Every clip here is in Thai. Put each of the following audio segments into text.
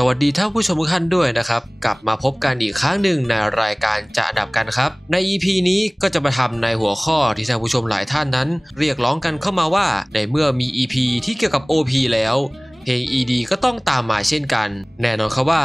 สวัสดีท่านผู้ชมทุกท่านด้วยนะครับ กลับมาพบกันอีกครั้งหนึ่งในรายการจะดับกันครับ ใน EP นี้ก็จะมาทำในหัวข้อที่ท่านผู้ชมหลายท่านนั้น เรียกร้องกันเข้ามาว่าในเมื่อมี EP ที่เกี่ยวกับ OP แล้ว เพลง ED ก็ต้องตามมาเช่นกัน แน่นอนครับว่า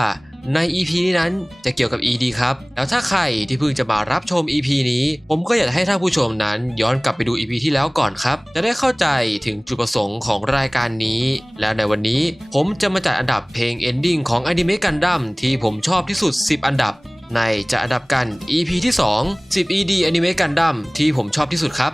ใน EP นี้นั้นจะเกี่ยวกับ ED ครับ แล้วถ้าใครที่เพิ่งจะมารับชม EP นี้ ผมก็อยากให้ท่านผู้ชมนั้นย้อนกลับไปดู EP ที่แล้วก่อนครับ จะได้เข้าใจถึงจุดประสงค์ของรายการนี้ แล้วในวันนี้ผมจะมาจัดอันดับเพลง Ending ของ Anime Gundam ที่ผมชอบที่สุด 10 อันดับ ในจะอันดับกัน EP ที่ 2 10 ED Anime Gundam ที่ผมชอบที่สุดครับ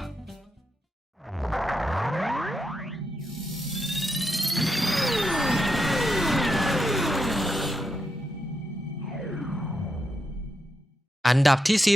ันดับที่ 10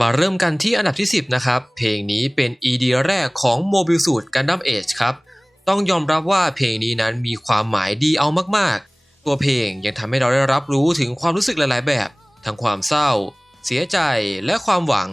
มาเริ่มกันที่อันดับที่ 10 นะครับ เพลงนี้เป็น ED แรกของโมบิลสูตรกันดั้มเอชครับ ต้องยอมรับว่าเพลงนี้นั้นมีความหมายดีเอามากๆ ตัวเพลงยังทำให้เราได้รับรู้ถึงความรู้สึกหลาย ๆ แบบ ทั้งความเศร้า เสียใจและความหวัง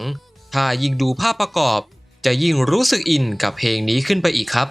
ถ้ายิ่งดูภาพประกอบ จะยิ่งรู้สึกอินกับเพลงนี้ขึ้นไปอีกครับ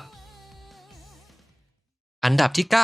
อันดับที่ 9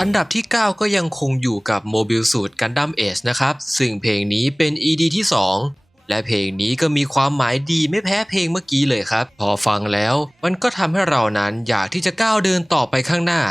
อันดับที่ 9 ก็ยังคงอยู่กับ Mobile Suit Gundam Age นะครับ ซึ่งเพลงนี้เป็น ED ที่ 2 และเพลงนี้ก็มีความหมายดีไม่แพ้เพลงเมื่อกี้เลยครับ พอฟังแล้วมันก็ทำให้เรานั้นอยากที่จะก้าวเดินต่อไปข้างหน้า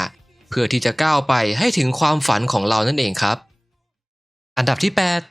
เพื่อที่จะก้าวไปให้ถึงความฝันของเรานั่นเองครับ อันดับที่ 8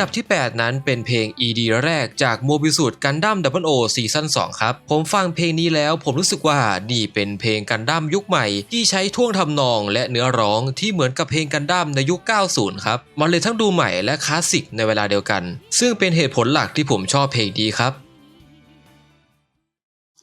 ดับที่ 8 นั้นเป็นเพลง ED แรกจาก Mobile Suit Gundam Double O ซีซั่น2ครับ ผมฟังเพลงนี้แล้วผมรู้สึกว่านี่เป็นเพลงกันดั้มยุคใหม่ ที่ใช้ท่วงทำนองและเนื้อร้องที่เหมือนกับเพลงกันดั้มในยุค 90 ครับ มันเลยทั้งดูใหม่และคลาสสิกในเวลาเดียวกัน ซึ่งเป็นเหตุผลหลักที่ผมชอบเพลงนี้ครับ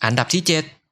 อันดับที่ 7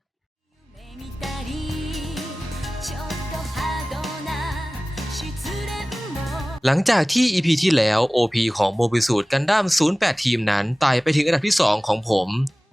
หลังจากที่ EP ที่แล้ว OP ของโมบิสูตรกันด้าม08 ทีมนั้นไต่ไปถึงอันดับที่ 2 ของผม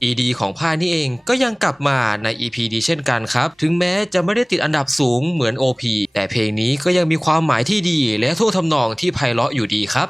ED ของภาคนี้เองก็ยังกลับมาใน EP ดีเช่นกันครับ ถึงแม้จะไม่ได้ติดอันดับสูงเหมือน OP แต่เพลงนี้ก็ยังมีความหมายที่ดีและท่วงทำนองที่ไพเราะอยู่ดีครับ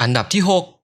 อันดับที่ 6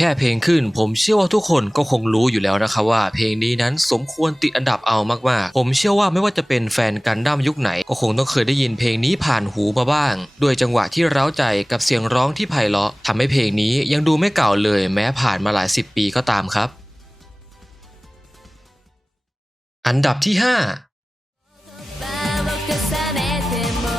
แค่เพลงขึ้น ผมเชื่อว่าทุกคนก็คงรู้อยู่แล้วนะครับว่า เพลงนี้นั้นสมควรติดอันดับเอามากๆ ผมเชื่อว่าไม่ว่าจะเป็นแฟนกันดั้มยุคไหน ก็คงต้องเคยได้ยินเพลงนี้ผ่านหูมาบ้าง ด้วยจังหวะที่เร้าใจกับเสียงร้องที่ไพเราะทำให้เพลงนี้ยังดูไม่เก่าเลยแม้ผ่านมาหลายสิบปีก็ตามครับ อันดับที่ 5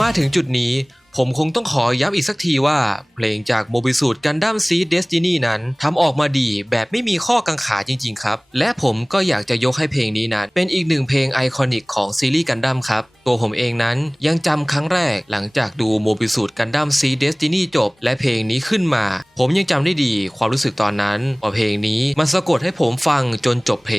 มาถึงจุดนี้ ผมคงต้องขอย้ำอีกสักทีว่า เพลงจากโมบิสูดกันดั้มซีเดสตินีนั้นทำออกมาดีแบบไม่มีข้อกังขาจริง ๆ ครับ และผมก็อยากจะยกให้เพลงนี้นั้น เป็นอีกหนึ่งเพลงไอคอนิกของซีรีส์กันดั้มครับ ตัวผมเองนั้นยังจำครั้งแรกหลังจากดูโมบิสูดกันดั้มซีเดสตินีจบ และเพลงนี้ขึ้นมา ผมยังจำได้ดีความรู้สึกตอนนั้นว่าเพลงนี้มันสะกดให้ผมฟังจนจบเพล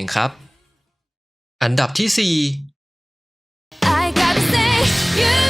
งครับ อันดับที่สี่ I gotta say 勇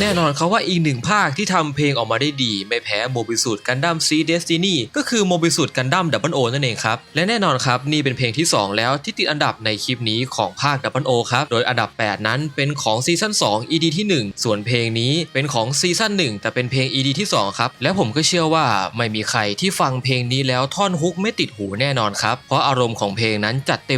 แน่นอนเขาว่าอีกหนึ่งภาคที่ทำเพลงออกมาได้ดี ไม่แพ้โมบิสูดกันดั้มซีเดสตินีก็คือโมบิสูดกันดั้มดับเบิลโอนั่นเองครับ และแน่นอนครับ นี่เป็นเพลงที่ 2 แล้วที่ติดอันดับในคลิปนี้ของภาคดับเบิลโอครับ โดยอันดับ 8 นั้นเป็นของซีซั่น2 ED ที่ 1 ส่วนเพลงนี้เป็นของซีซั่น1 แต่เป็นเพลง ED ที่ 2 ครับ และผมก็เชื่อว่าไม่มีใครที่ฟังเพลงนี้แล้วท่อนฮุกไม่ติดหูแน่นอนครับเพราะอารมณ์ของเพลงนั้นจัดเต็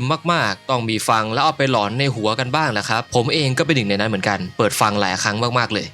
มมากๆ ต้องมีฟังแล้วเอาไปหลอนในหัวกันบ้างแหละครับผมเองก็เป็นหนึ่งในนั้นเหมือนกัน เปิดฟังหลายครั้งมากๆเลย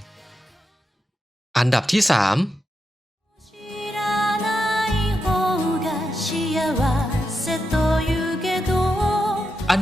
อันดับที่3知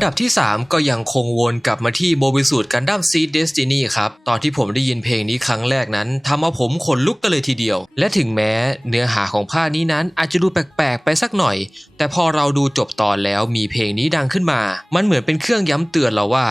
ดับที่ 3 ก็ยังคงวนกลับมาที่โมบิสูดกันดั้มซีดเดสตินีครับ ตอนที่ผมได้ยินเพลงนี้ครั้งแรกนั้นทำเอาผมขนลุกกันเลยทีเดียว และถึงแม้เนื้อหาของภาคนี้นั้นอาจจะดูแปลกๆ ไปสักหน่อย แต่พอเราดูจบตอนแล้วมีเพลงนี้ดังขึ้นมา มันเหมือนเป็นเครื่องย้ำเตือนเราว่า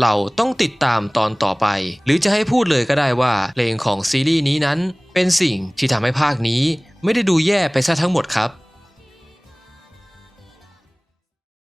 เราต้องติดตามตอนต่อไป หรือจะให้พูดเลยก็ได้ว่า เพลงของซีรีส์นี้นั้น เป็นสิ่งที่ทำให้ภาคนี้ ไม่ได้ดูแย่ไปซะทั้งหมดครับ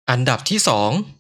อันดับที่ 2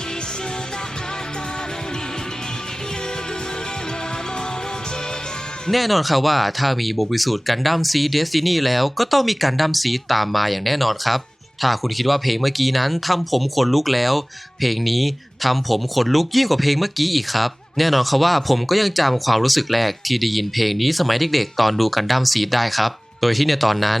แน่นอนครับว่าถ้ามีโบบิสูดกันดั้มซีเดสตินีแล้วก็ต้องมีกันดั้มซีตามมาอย่างแน่นอนครับ ถ้าคุณคิดว่าเพลงเมื่อกี้นั้นทำผมขนลุกแล้ว เพลงนี้ทำผมขนลุกยิ่งกว่าเพลงเมื่อกี้อีกครับ แน่นอนครับว่าผมก็ยังจำความรู้สึกแรกที่ได้ยินเพลงนี้สมัยเด็กๆ ตอนดูกันดั้มซีได้ครับ โดยที่ในตอนนั้น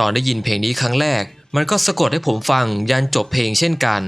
ตอนได้ยินเพลงนี้ครั้งแรก มันก็สะกดให้ผมฟังยันจบเพลงเช่นกัน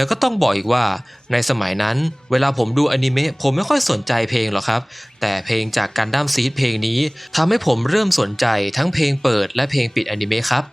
แล้วก็ต้องบอกอีกว่า ในสมัยนั้น เวลาผมดูอนิเมะผมไม่ค่อยสนใจเพลงหรอกครับ แต่เพลงจากการดั้มซีดเพลงนี้ทำให้ผมเริ่มสนใจทั้งเพลงเปิดและเพลงปิดอนิเมะครับ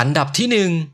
อันดับที่ 1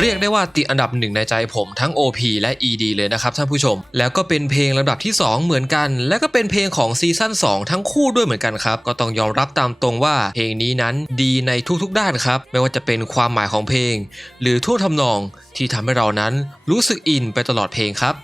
เรียกได้ว่าติดอันดับหนึ่งในใจผมทั้ง OP และ ED เลยนะครับท่านผู้ชม แล้วก็เป็นเพลงลำดับที่ 2 เหมือนกัน และก็เป็นเพลงของซีซั่น2 ทั้งคู่ด้วยเหมือนกันครับ ก็ต้องยอมรับตามตรงว่าเพลงนี้นั้นดีในทุกๆด้านครับ ไม่ว่าจะเป็นความหมายของเพลง หรือท่วงทำนองที่ทำให้เรานั้นรู้สึกอินไปตลอดเพลงครับ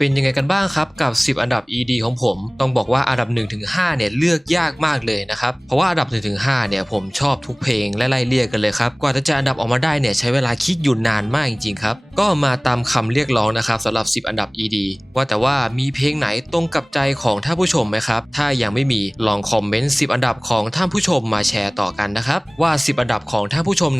เป็นยังไงกันบ้างครับกับ 10 อันดับ ED ของผม ต้องบอกว่าอันดับ1-5เนี่ยเลือกยากมากเลยนะครับ เพราะว่าอันดับ1-5เนี่ยผมชอบทุกเพลงและไล่เรียกกันเลยครับ กว่าจะจัดอันดับออกมาได้เนี่ยใช้เวลาคิดอยู่นานมากจริงๆครับ ก็มาตามคำเรียกร้องนะครับสำหรับ 10 อันดับ ED ว่าแต่ว่ามีเพลงไหนตรงกับใจของท่านผู้ชมไหมครับ ถ้ายังไม่มีลองคอมเมนต์ 10 อันดับของท่านผู้ชมมาแชร์ต่อกันนะครับว่า 10 อันดับของท่านผู้ชม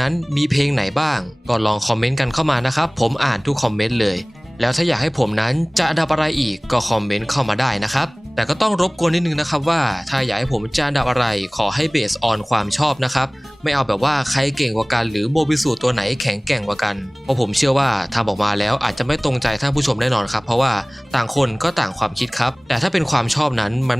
นั้นมีเพลงไหนบ้าง ก็ลองคอมเมนต์กันเข้ามานะครับผมอ่านทุกคอมเมนต์เลย แล้วถ้าอยากให้ผมนั้นจะอันดับอะไรอีกก็คอมเมนต์เข้ามาได้นะครับ แต่ก็ต้องรบกวนนิดนึงนะครับว่าถ้าอยากให้ผมจะอันดับอะไรขอให้เบสออนความชอบนะครับ ไม่เอาแบบว่าใครเก่งกว่ากันหรือโมบิสูตัวไหนแข็งแกร่งกว่ากันเพราะผมเชื่อว่าทำออกมาแล้วอาจจะไม่ตรงใจท่านผู้ชมแน่นอนครับ เพราะว่าต่างคนก็ต่างความคิดครับ แต่ถ้าเป็นความชอบนั้นมัน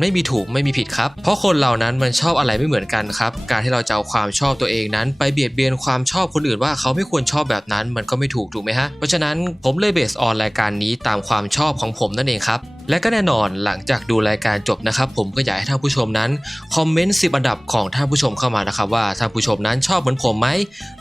ไม่มีถูกไม่มีผิดครับ เพราะคนเหล่านั้นมันชอบอะไรไม่เหมือนกันครับ การที่เราจะเอาความชอบตัวเองนั้น ไปเบียดเบียนความชอบคนอื่นว่าเขาไม่ควรชอบแบบนั้นมันก็ไม่ถูกถูกไหมฮะเพราะฉะนั้นผมเลยเบสออนรายการนี้ตามความชอบของผมนั่นเองครับ และก็แน่นอนหลังจากดูรายการจบนะครับ ผมก็อยากให้ท่านผู้ชมนั้นคอมเมนต์10อันดับของท่านผู้ชมเข้ามานะครับว่าท่านผู้ชมนั้นชอบเหมือนผมไหม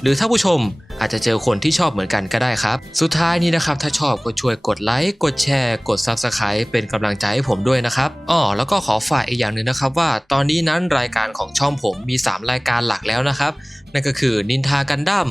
หรือท่านผู้ชมอาจจะเจอคนที่ชอบเหมือนกันก็ได้ครับ สุดท้ายนี้นะครับถ้าชอบก็ช่วยกดไลค์กดแชร์ กด Subscribe เป็นกำลังใจให้ผมด้วยนะครับอ้อแล้วก็ขอฝากอีกอย่างหนึ่งนะครับว่า ตอนนี้นั้นรายการของช่องผมมี 3 รายการหลักแล้วนะครับนั่นก็คือนินทากันดั้ม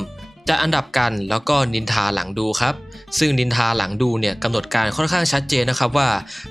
จะอันดับกันแล้วก็นินทาหลังดูครับ ซึ่งนินทาหลังดูเนี่ยกำหนดการค่อนข้างชัดเจนนะครับว่า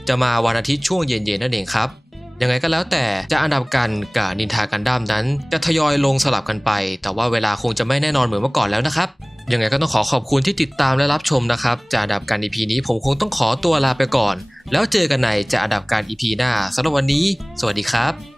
จะมาวันอาทิตย์ช่วงเย็นๆนั่นเองครับยังไงก็แล้วแต่จะอันดับกันกับนินทากันดั้มนั้น จะทยอยลงสลับกันไป แต่ว่าเวลาคงจะไม่แน่นอนเหมือนเมื่อก่อนแล้วนะครับยังไงก็ต้องขอขอบคุณที่ติดตามและรับชมนะครับจะอันดับกัน EP นี้ผมคงต้องขอตัวลาไปก่อน แล้วเจอกันในจะอันดับการ EP หน้าสำหรับวันนี้ สวัสดีครับ